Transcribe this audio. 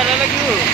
ada lagi.